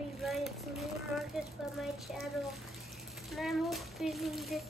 everybody, it's me Marcus from my channel. And I'm opening this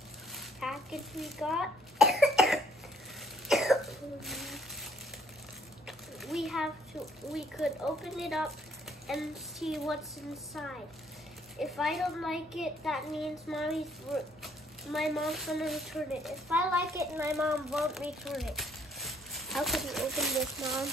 package we got. we have to, we could open it up and see what's inside. If I don't like it, that means mommy's, my mom's gonna return it. If I like it, my mom won't return it. How can we open this, mom?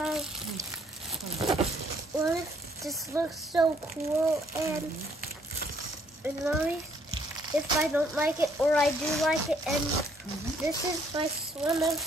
Because well, this looks so cool and and nice. If I don't like it or I do like it, and this is my one of.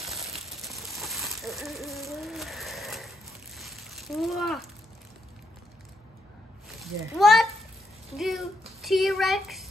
Whoa. Yeah. What do T-Rex,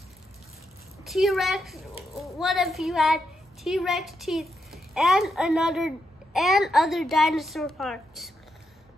T-Rex, what if you had T-Rex teeth and another, and other dinosaur parts?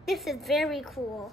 This is very cool.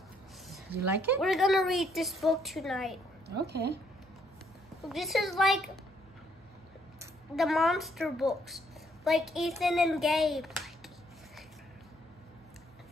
You like it? We're gonna read this book tonight. Okay. This is like the monster books, like Ethan and Gabe.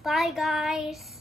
Bye, guys.